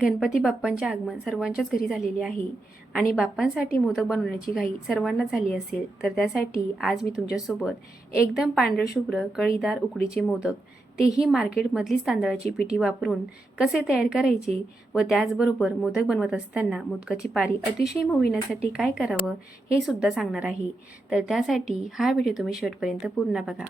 गणपती बाप्पांचे आगमन सर्वांच्याच घरी झालेले आहे. आणि बाप्पांसाठी मोदक बनवण्याची घाई सर्वांना झाली असेल तर त्यासाठी आज मी तुमच्यासोबत एकदम पांढरशुभ्र कळीदार उकडीचे मोदक तेही मार्केटमधलीच तांदळाची पिठी वापरून कसे तयार करायचे व त्याचबरोबर मोदक बनवत असताना मोदकाची पारी अतिशय मऊ येण्यासाठी काय करावं हे सुद्धा सांगणार आहे. तर त्यासाठी हा व्हिडिओ तुम्ही शेवटपर्यंत पूर्ण बघा.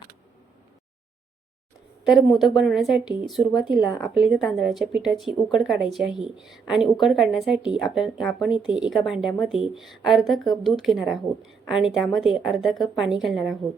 तर मोदक बनवण्यासाठी सुरुवातीला आपल्याला इथे तांदळाच्या पिठाची उकड काढायची आहे आणि उकड काढण्यासाठी आपल्या आपण इथे एका भांड्यामध्ये अर्धा कप दूध घेणार आहोत आणि त्यामध्ये अर्धा कप पाणी घालणार आहोत.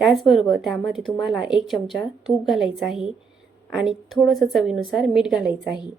त्याचबरोबर त्यामध्ये तुम्हाला एक चमचा तूप घालायचं आहे आणि थोडंसं चवीनुसार मीठ घालायचं आहे.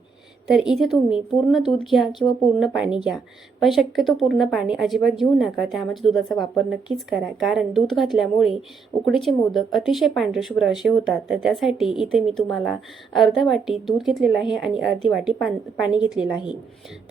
तर इथे तुम्ही पूर्ण दूध घ्या किंवा पूर्ण पाणी घ्या. पण शक्यतो पूर्ण पाणी अजिबात घेऊ नका. त्यामध्ये दुधाचा वापर नक्कीच करा. कारण दूध घातल्यामुळे उकडीचे मोदक अतिशय पांढरे शुभ्र असे होतात. तर त्यासाठी इथे मी तुम्हाला अर्धा वाटी दूध घेतलेलं आहे आणि अर्धी वाटी पान पाणी घेतलेलं आहे.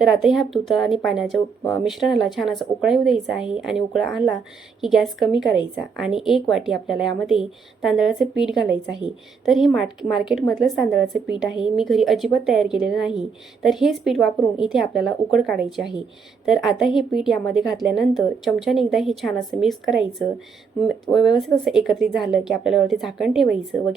तर आता ह्या दूध आणि पाण्याच्या मिश्रणाला छान असं उकळा येऊ द्यायचा आहे आणि उकळा आला की गॅस कमी करायचा आणि एक वाटी आपल्याला यामध्ये तांदळाचं पीठ घालायचं आहे. तर हे मार्क मार्केटमधलंच तांदळाचं पीठ आहे. मी घरी अजिबात तयार केलेलं नाही. तर हेच पीठ वापरून इथे आपल्याला उकड काढायची आहे. तर आता हे पीठ यामध्ये घातल्यानंतर चमच्याने एकदा हे छान असं मिक्स करायचं. व व्यवस्थित असं एकत्रित झालं की आपल्याला वरती झाकण ठेवायचं व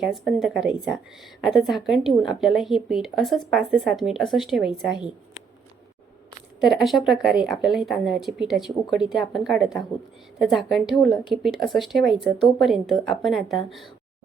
गॅस बंद करायचा. आता झाकण ठेवून आपल्याला हे पीठ असंच पाच ते सात मिनिट असंच ठेवायचं आहे. तर अशा प्रकारे आपल्याला हे तांदळाची पिठाची उकड इथे आपण काढत आहोत. तर झाकण ठेवलं की पीठ असंच ठेवायचं तोपर्यंत आपण आता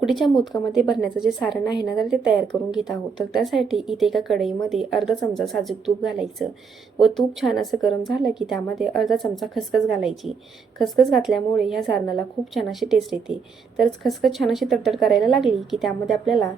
उकडीच्या मोदकामध्ये भरण्याचं जे सारण आहे ना तर ते तयार करून घेत आहोत तर त्यासाठी इथे एका कढईमध्ये अर्धा चमचा साजूक तूप घालायचं व तूप छान असं गरम झालं की त्यामध्ये अर्धा चमचा खसखस घालायची. खसखस घातल्यामुळे ह्या सारणाला खूप छान अशी टेस्ट येते. तर खसखस छान अशी तडतड करायला लागली की त्यामध्ये आपल्याला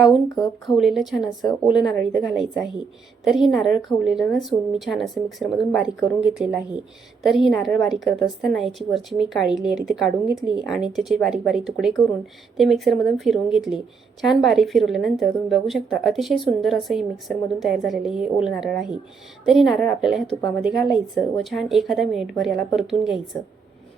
पाऊन कप खवलेलं छान असं ओलं नारळ इथं घालायचं आहे. तर हे नारळ खवलेलं नसून मी छान असं मिक्सरमधून बारीक करून घेतलेलं आहे. तर हे नारळ बारीक करत असताना याची वरची मी काळी लेअर इथे काढून घेतली आणि त्याचे बारीक बारीक तुकडे करून ते मिक्सरमधून फिरवून घेतले. छान बारीक फिरवल्यानंतर तुम्ही बघू शकता अतिशय सुंदर असं हे मिक्सरमधून तयार झालेले हे ओलं नारळ आहे. तर हे नारळ आपल्याला ह्या तुपामध्ये घालायचं व छान एखादा मिनिटभर याला परतून घ्यायचं.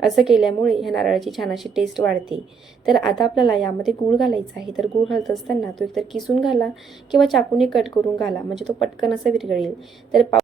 असं केल्यामुळे ह्या नारळाची छान अशी टेस्ट वाढते. तर आता आपल्याला यामध्ये गूळ घालायचा आहे. तर गूळ घालत असताना तो एकतर किसून घाला किंवा चाकूने कट करून घाला. म्हणजे तो पटकन असं विरघळेल. तर पाव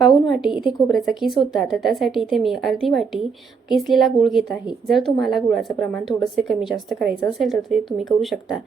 पाऊन वाटी इथे खोबऱ्याचा किस होता तर त्यासाठी इथे मी अर्धी वाटी किसलेला गूळ घेत आहे. जर तुम्हाला गुळाचं प्रमाण थोडंसं कमी जास्त करायचं असेल तर ते तुम्ही करू शकता.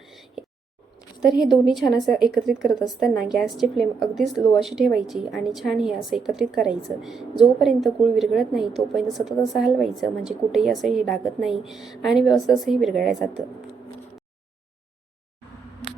तर हे दोन्ही छान असं एकत्रित करत असताना गॅसची फ्लेम अगदीच लो अशी ठेवायची आणि छान हे असं एकत्रित करायचं. जोपर्यंत गूळ विरघळत नाही तोपर्यंत सतत असं हलवायचं. म्हणजे कुठेही असं हे डागत नाही आणि व्यवस्थित असं हे विरघळल्या जातं.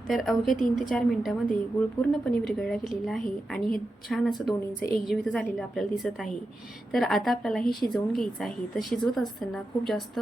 तर अवघ्या तीन ते चार मिनटामध्ये गुळ पूर्णपणे विरघळला गेलेला आहे आणि हे छान असं दोन्हींचं एकजीवित झालेलं आपल्याला दिसत आहे. तर आता आपल्याला हे शिजवून घ्यायचं आहे. तर शिजवत असताना खूप जास्त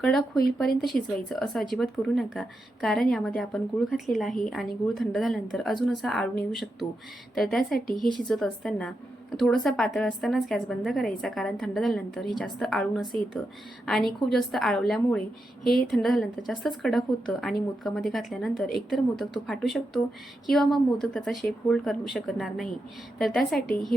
कडक होईपर्यंत शिजवायचं असं अजिबात करू नका. कारण यामध्ये आपण गूळ घातलेला आहे आणि गूळ थंड झाल्यानंतर अजून असा आळून येऊ शकतो. तर त्यासाठी हे शिजत असताना थोडंसं पातळ असतानाच गॅस बंद करायचा कारण थंड झाल्यानंतर हे जास्त आळून असं येतं. आणि खूप जास्त आळवल्यामुळे हे थंड झाल्यानंतर जास्तच कडक होतं. आणि मोदकामध्ये घातल्यानंतर एकतर मोदक तो फाटू शकतो किंवा मग मोदक त्याचा शेप होल्ड करू शकणार नाही. तर त्यासाठी हे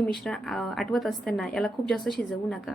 मिश्रण आ- आटवत असताना याला खूप जास्त शिजवू नका.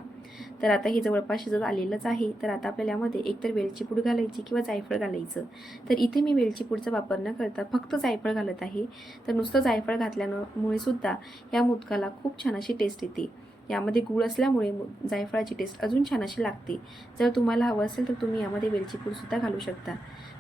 तर आता हे जवळपास शिजत आलेलंच आहे. तर आता आपल्याला यामध्ये एकतर वेलची पूड घालायची किंवा जायफळ घालायचं. तर इथे मी वेलची पूडचा वापर न करता फक्त जायफळ घालत आहे. तर नुसतं जायफळ घातल्यामुळे सुद्धा या मोदकाला खूप छान अशी टेस्ट येते. यामध्ये गूळ असल्यामुळे जायफळाची टेस्ट अजून छान अशी लागते. जर तुम्हाला हवं असेल तर तुम्ही यामध्ये वेलची पूडसुद्धा घालू शकता.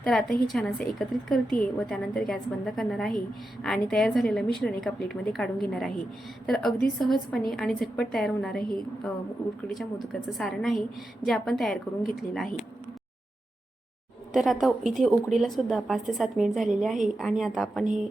तर आता हे छान असे एकत्रित करते व त्यानंतर गॅस बंद करणार आहे आणि तयार झालेलं मिश्रण एका प्लेटमध्ये काढून घेणार आहे. तर अगदी सहजपणे आणि झटपट तयार होणारं हे उडकडीच्या मोदकाचं सारण आहे जे आपण तयार करून घेतलेलं आहे. तर आता इथे उकडीला सुद्धा पाच ते सात मिनिट झालेले आहे आणि आता आपण हे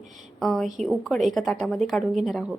ही उकड एका ताटामध्ये काढून घेणार आहोत.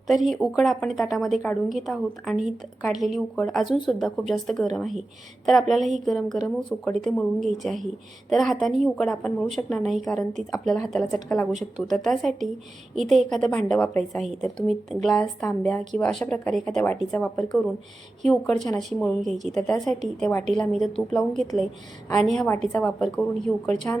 तर ही उकड आपण ताटामध्ये काढून घेत आहोत आणि ही काढलेली उकड अजूनसुद्धा खूप जास्त गरम आहे. तर आपल्याला ही गरम गरमच उकड इथे मळून घ्यायची आहे. तर हाताने ही उकड आपण मळू शकणार नाही कारण ती आपल्याला हाताला चटका लागू शकतो. तर त्यासाठी इथे एखादं भांडं वापरायचं आहे. तर तुम्ही ग्लास तांब्या किंवा अशा प्रकारे एखाद्या वाटीचा वापर करून ही उकड छान अशी मळून घ्यायची. तर त्यासाठी त्या वाटीला मी तर तूप लावून घेतलं आहे आणि ह्या वाटीचा वापर करून ही उकड छान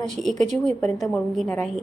अशी एकजीव होईपर्यंत मळून घेणार आहे.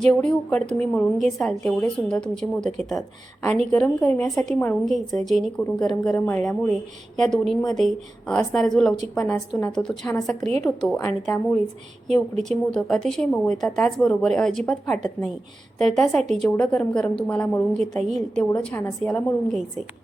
जेवढी उकड तुम्ही मळून घेसाल तेवढे सुंदर तुमचे मोदक येतात आणि आणि गरम करण्यासाठी मळून घ्यायचं जेणेकरून गरम गरम मळल्यामुळे या दोन्हींमध्ये असणारा जो लवचिकपणा असतो ना तो तो छान असा क्रिएट होतो आणि त्यामुळेच हे उकडीचे मोदक अतिशय मऊ येतात त्याचबरोबर अजिबात फाटत नाही. तर त्यासाठी जेवढं गरम गरम तुम्हाला मळून घेता येईल तेवढं छान असं याला मळून घ्यायचं आहे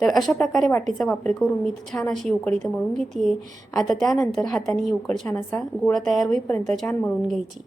तर अशा प्रकारे वाटीचा वापर करून मी छान अशी उकड इथं मळून घेते आता त्यानंतर हाताने ही उकड छान असा गोळा तयार होईपर्यंत छान मळून घ्यायची.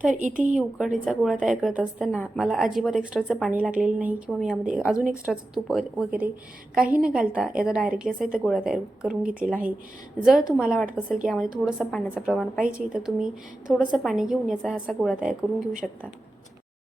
तर इथे ही उकडीचा गोळा तयार करत असताना मला अजिबात एक्स्ट्राचं पाणी लागलेलं नाही किंवा मी यामध्ये अजून एक्स्ट्राचं तूप वगैरे काही न घालता याचा डायरेक्टली असा इथं गोळा तयार करून घेतलेला आहे. जर तुम्हाला वाटत असेल की यामध्ये थोडंसं पाण्याचं प्रमाण पाहिजे तर तुम्ही थोडंसं पाणी घेऊन याचा असा गोळा तयार करून घेऊ शकता.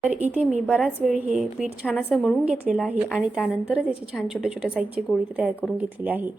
तर इथे मी बराच वेळ हे पीठ छान असं मळून घेतलेलं आहे आणि त्यानंतरच याचे छान छोटे छोटे साईजचे गोळे तयार करून घेतलेले आहे.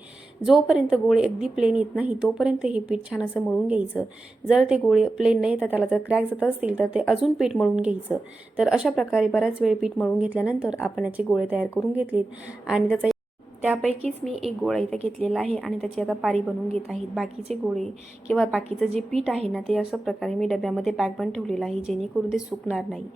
जोपर्यंत गोळे अगदी प्लेन येत नाही तोपर्यंत हे पीठ छान असं मळून घ्यायचं. जर ते गोळे प्लेन नाही येतात त्याला जर क्रॅक जात असतील तर ते अजून पीठ मळून घ्यायचं. तर अशा प्रकारे बराच वेळ पीठ मळून घेतल्यानंतर आपण याचे गोळे तयार करून घेतलेत. आणि त्याचा त्यापैकीच मी एक गोळा इथं घेतलेला आहे आणि त्याची आता पारी बनवून घेत आहेत बाकीचे गोळे किंवा बाकीचं जे पीठ आहे ना ते अशा प्रकारे मी डब्यामध्ये पॅक पण ठेवलेलं आहे जेणेकरून ते सुकणार नाही.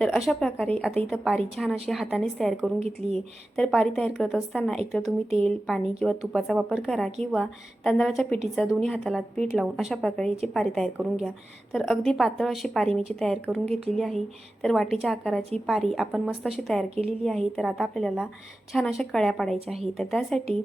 तर अशा प्रकारे आता इथं पारी छान अशी हातानेच तयार करून घेतली आहे. तर पारी तयार करत असताना एकतर तुम्ही तेल पाणी किंवा तुपाचा वापर करा किंवा तांदळाच्या पिठीचा दोन्ही हाताला पीठ लावून अशा प्रकारे याची पारी तयार करून घ्या. तर अगदी पातळ अशी पारी मीची तयार करून घेतलेली आहे. तर वाटीच्या आकाराची पारी आपण मस्त अशी तयार केलेली आहे. तर आता आपल्याला छान अशा कळ्या पाडायच्या आहेत. तर त्यासाठी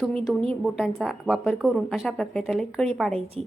तुम्ही दोन्ही बोटांचा वापर करून अशा प्रकारे त्याला एक कळी पाडायची.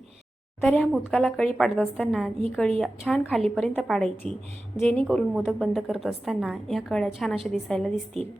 तर ह्या मोदकाला कळी पाडत असताना ही कळी छान खालीपर्यंत पाडायची जेणेकरून मोदक बंद करत असताना ह्या कळ्या छान अशा दिसायला दिसतील.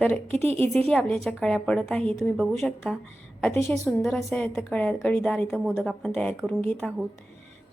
तर किती इझिली आपल्या ह्याच्या कळ्या पडत आहे तुम्ही बघू शकता. अतिशय सुंदर अशा इथं कळ्या कळीदार इथं मोदक आपण तयार करून घेत आहोत.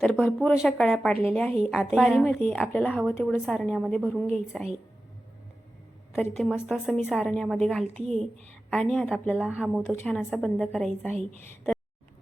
तर भरपूर अशा कळ्या पाडलेल्या आहे आता पारीमध्ये आपल्याला हवं तेवढं सारण यामध्ये भरून घ्यायचं आहे. तर इथे मस्त असं मी सारण यामध्ये घालते आहे आणि आता आपल्याला हा मोदक छान असा बंद करायचा आहे. तर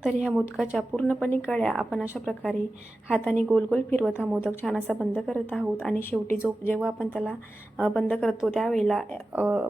तर ह्या मोदकाच्या पूर्णपणे कळ्या आपण अशा प्रकारे हाताने गोल गोल फिरवत हा मोदक छान असा बंद करत आहोत. आणि शेवटी जो जेव्हा आपण त्याला बंद करतो त्यावेळेला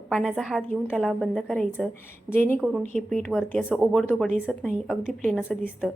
पाण्याचा हात घेऊन त्याला बंद करायचं जेणेकरून हे पीठ वरती असं ओबडधोबड दिसत नाही अगदी प्लेन असं दिसतं.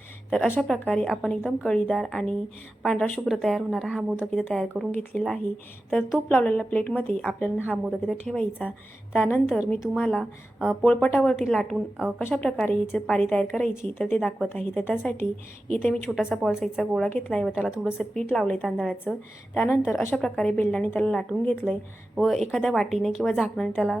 तर अशा प्रकारे आपण एकदम कळीदार आणि पांढरा शुभ्र तयार होणारा हा मोदक इथं तयार करून घेतलेला आहे. तर तूप लावलेल्या प्लेटमध्ये आपल्याला हा मोदक इथं ठेवायचा. त्यानंतर मी तुम्हाला पोळपटावरती लाटून कशाप्रकारे कशा याची पारी तयार करायची तर ते दाखवत आहे. तर त्यासाठी इथे मी छोटासा बॉल साईजचा गोळा घेतला आहे व त्याला थोडंसं पीठ लावलं आहे तांदळाचं. त्यानंतर अशा प्रकारे बेल्लाने त्याला लाटून घेतलं आहे व एखाद्या वाटीने किंवा झाकणाने त्याला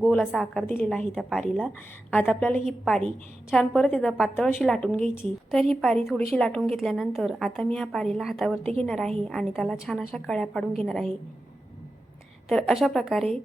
गोल असा आकार दिलेला आहे त्या पारीला. आता आपल्याला ही पारी छान परत एकदा पातळ अशी लाटून घ्यायची. तर ही पारी थोडीशी लाटून घेतल्यानंतर आता मी ह्या पारीला हातावरती घेणार आहे आणि त्याला छान अशा कळ्या पाडून घेणार आहे. तर अशा प्रकारे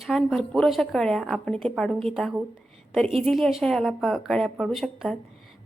छान भरपूर अशा कळ्या आपण इथे पाडून घेत आहोत. तर इझिली अशा याला प कळ्या पडू शकतात.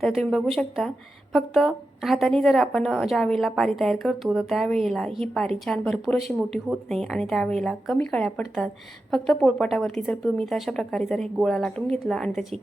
तर तुम्ही बघू शकता. फक्त हाताने जर आपण ज्यावेळेला ज्या वेळेला पारी तयार करतो तर त्यावेळेला ही पारी छान भरपूर अशी मोठी होत नाही आणि त्यावेळेला कमी कळ्या पडतात. फक्त पोळपाटावरती जर तुम्ही तर अशा प्रकारे जर हे गोळा लाटून घेतला आणि त्याची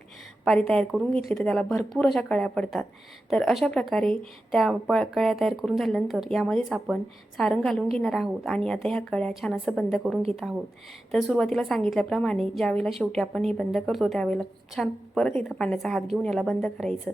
पारी तयार करून घेतली तर त्याला भरपूर अशा कळ्या पडतात. तर अशा प्रकारे त्या प कळ्या तयार करून झाल्यानंतर यामध्येच आपण सारण घालून घेणार आहोत आणि आता ह्या कळ्या छान असं बंद करून घेत आहोत. तर सुरुवातीला सांगितल्याप्रमाणे ज्यावेळेला शेवटी आपण हे बंद करतो त्यावेळेला छान परत एकदा पाण्याचा हात घेऊन याला बंद करायचं.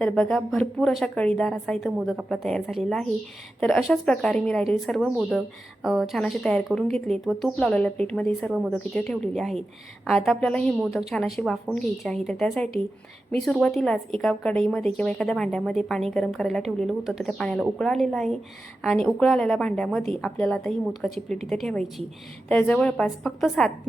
तर बघा भरपूर अशा कळीदार असा इथं मोदक आपला तयार झालेला आहे. तर अशाच प्रकारे मी राहिलेले सर्व मोदक छान असे तयार करून घेतलेत व तूप लावलेल्या प्लेटमध्ये सर्व मोदक इथे ठेवलेले आहेत. आता आपल्याला हे मोदक छान असे वाफवून घ्यायचे आहे तर त्यासाठी मी सुरुवातीलाच एका कढईमध्ये किंवा एखाद्या भांड्यामध्ये पाणी गरम करायला ठेवलेलं होतं. तर त्या पाण्याला उकळा आलेला आहे आणि उकळा आलेल्या भांड्यामध्ये आपल्याला आता ही मोदकाची प्लेट इथे ठेवायची. तर जवळपास फक्त सात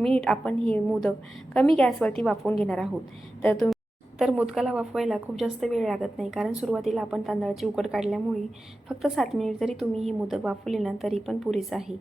मिनिट आपण हे मोदक कमी गॅसवरती वाफवून घेणार आहोत. तर तुम्ही तर मोदकाला वाफवायला खूप जास्त वेळ लागत नाही कारण सुरुवातीला आपण तांदळाची उकड काढल्यामुळे फक्त सात मिनिट जरी तुम्ही ही मोदक वाफवले ना तरी पण पुरेसं आहे.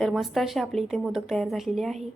तर मस्त असे आपले इथे मोदक तयार झालेले आहे.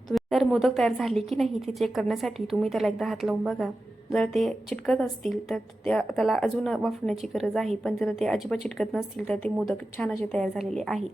तुम्ही तर मोदक तयार झाले की नाही ते चेक करण्यासाठी तुम्ही त्याला एकदा हात लावून बघा. जर ते चिटकत असतील तर त्या त्याला अजून वाफवण्याची गरज आहे. पण जर ते अजिबात चिटकत नसतील तर ते मोदक छान असे तयार झालेले आहेत.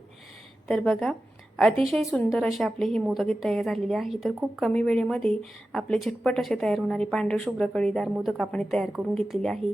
तर बघा अतिशय सुंदर असे आपले हे मोदक तयार झालेले आहे. तर खूप कमी वेळेमध्ये आपले झटपट असे तयार होणारे पांढरे शुभ्र कळीदार मोदक आपण तयार करून घेतलेले आहे.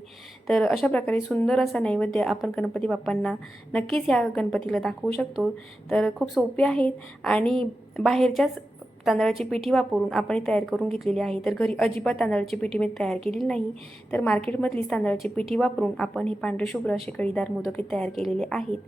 तर अशा प्रकारे सुंदर असा नैवेद्य आपण गणपती बाप्पांना नक्कीच या गणपतीला दाखवू शकतो. तर खूप सोपे आहेत आणि बाहेरच्याच तांदळाची पिठी वापरून आपण तयार करून घेतलेली आहे. तर घरी अजिबात तांदळाची पिठी मी तयार केलेली नाही. तर मार्केटमधलीच तांदळाची पिठी वापरून आपण हे पांढरे शुभ्र असे कळीदार मोदके तयार केलेले आहेत.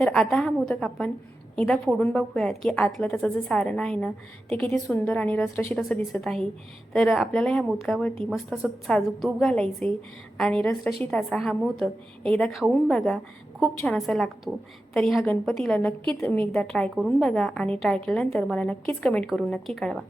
तर आता हा मोदक आपण एकदा फोडून बघूयात की आतलं त्याचं जे सारण आहे ना ते किती सुंदर आणि रसरशीत असं दिसत आहे. तर आपल्याला ह्या मोदकावरती मस्त असं साजूक तूप घालायचे आणि रसरशीत असा हा मोदक एकदा खाऊन बघा खूप छान असा लागतो. तर ह्या गणपतीला नक्कीच मी एकदा ट्राय करून बघा आणि ट्राय केल्यानंतर मला नक्कीच कमेंट करून नक्की कळवा.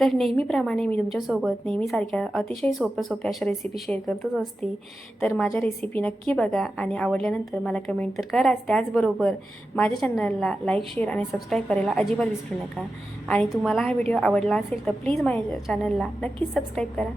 तर नेहमीप्रमाणे मी तुमच्यासोबत नेहमीसारख्या अतिशय सोप्या सोप्या अशा रेसिपी शेअर करतच असते. तर माझ्या रेसिपी नक्की बघा आणि आवडल्यानंतर मला कमेंट तर कराच. त्याचबरोबर माझ्या चॅनलला लाईक शेअर आणि सबस्क्राईब करायला अजिबात विसरू नका. आणि तुम्हाला हा व्हिडिओ आवडला असेल तर प्लीज माझ्या चॅनलला नक्कीच सबस्क्राईब करा.